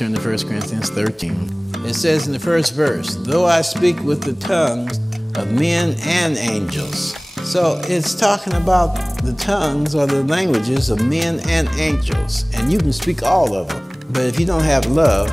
turn to 1 Corinthians 13. It says in the first verse, Though I speak with the tongues of men and angels. So it's talking about the tongues or the languages of men and angels, and you can speak all of them. But if you don't have love,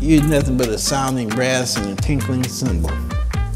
you're nothing but a sounding brass and a tinkling cymbal.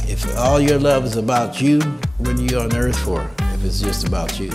If all your love is about you, what are you on earth for if it's just about you?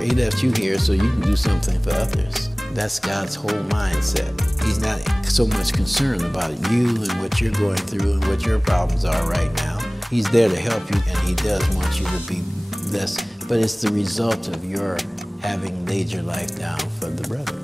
He left you here so you can do something for others. That's God's whole mindset. He's not so much concerned about you and what you're going through and what your problems are right now. He's there to help you and he does want you to be blessed, but it's the result of your having laid your life down for the brother.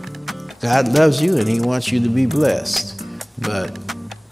God loves you and he wants you to be blessed, but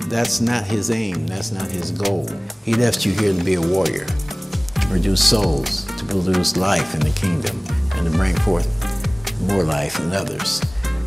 that's not his aim, that's not his goal. He left you here to be a warrior, to produce souls, to produce life in the kingdom, and to bring forth more life than others.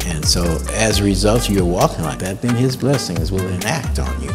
And so as a result of your walking like that, then his blessings will enact on you.